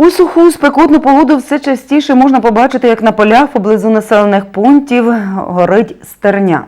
У суху спекотну погоду все частіше можна побачити, як на полях поблизу населених пунктів горить стерня.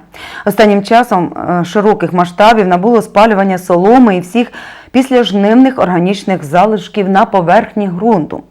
Останнім часом е, широких масштабів набуло спалювання соломи і всіх післяжнивних органічних залишків на поверхні ґрунту.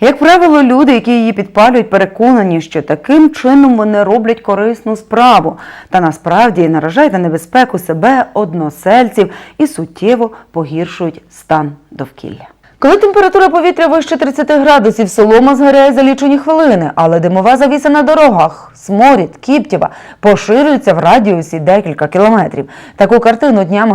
Як правило, люди, які її підпалюють, переконані, що таким чином вони роблять корисну справу, та насправді наражають на небезпеку себе, односельців і суттєво погіршують стан довкілля. Коли температура повітря вище 30 градусів, солома згоряє за лічені хвилини, але димова завіса на дорогах, сморід, кіптєва поширюється в радіусі декілька кілометрів. Таку картину днями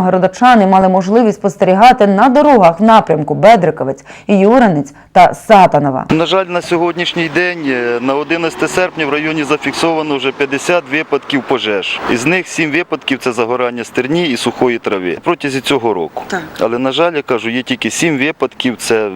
городочани мали можливість спостерігати на дорогах в напрямку Бедриковець, Юринець та Сатанова. На жаль, на сьогоднішній день е, на 11 серпня в районі зафіксовано вже 50 випадків пожеж. Із них 7 випадків це загорання стерні і сухої трави протягом цього року. Так. Але на жаль, я кажу, є тільки 7 випадків, це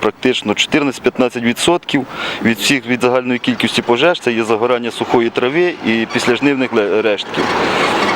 практично 14-15% від всіх від загальної кількості пожеж. Це є загорання сухої трави і післяжнивних рештків.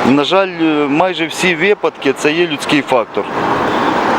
На жаль, е, майже всі випадки це є людський фактор.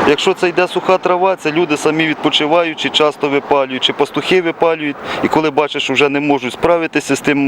Якщо це йде суха трава, це люди самі відпочиваючи, часто випалюють, чи пастухи випалюють. І коли бачать, що вже не можуть справитися з тим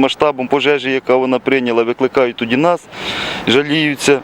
масштабом пожежі, яка вона прийняла, викликають тоді нас, жаліються.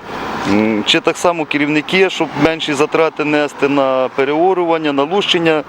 Чи так само керівники, щоб менші затрати нести на переорування, на лущення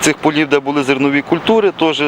цих полів, де були зернові культури, теж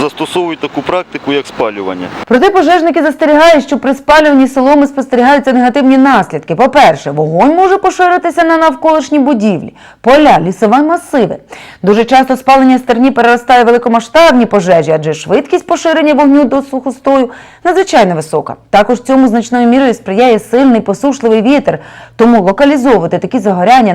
застосовують таку практику, як спалювання. Проте пожежники застерігають, що при спалюванні соломи спостерігаються негативні наслідки. По-перше, вогонь може поширитися на навколишні будівлі, поля, лісові масиви. Дуже часто спалення стерні переростає великомасштабні пожежі, адже швидкість поширення вогню до сухостою надзвичайно висока. Також цьому значною мірою сприяє сильний посушливий вітер, тому локалізовувати такі загоряння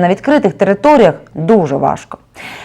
на відкритих територіях дуже важко.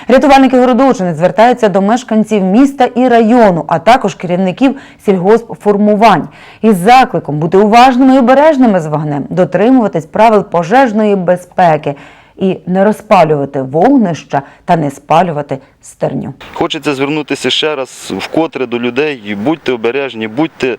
Рятувальники Городочини звертаються до мешканців міста і району, а також керівників сільгоспформувань із закликом бути уважними і обережними з вогнем, дотримуватись правил пожежної безпеки і не розпалювати вогнища та не спалювати стерню. Хочеться звернутися ще раз вкотре до людей. Будьте обережні, будьте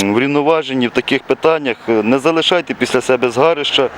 врівноважені в таких питаннях. Не залишайте після себе згарища.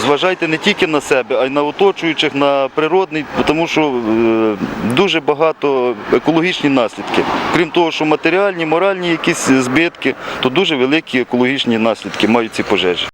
Зважайте не тільки на себе, а й на оточуючих, на природний, тому що е, дуже багато екологічні наслідки. Крім того, що матеріальні, моральні якісь збитки, то дуже великі екологічні наслідки мають ці пожежі.